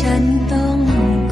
ฉันต้อง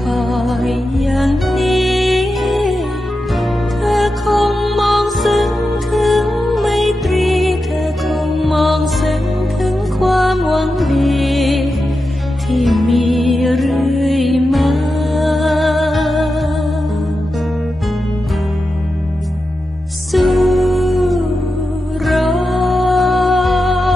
คอยอย่างนี้ เธอคงมองซึ้งถึงไมตรี เธอคงมองซึ้งถึงความหวังดี ที่มีเรื่อยมา สู้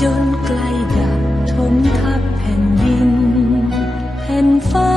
จนไกลดับทมทับแผ่นดิน แผ่นฟ้า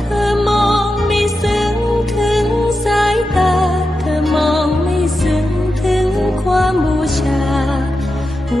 เธอมองไม่ซึ้งถึงสายตา เธอมองไม่ซึ้งถึงความบูชา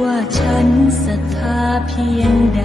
ว่าฉันศรัทธาเพียงใด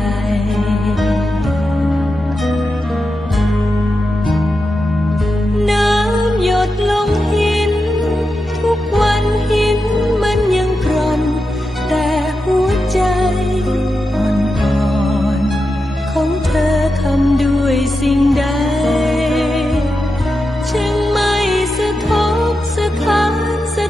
sing down.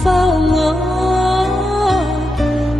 เฝ้างอ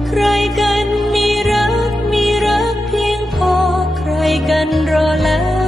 ใครกันมีรักมีรักเพียงพอ ใครกันรอแล้ว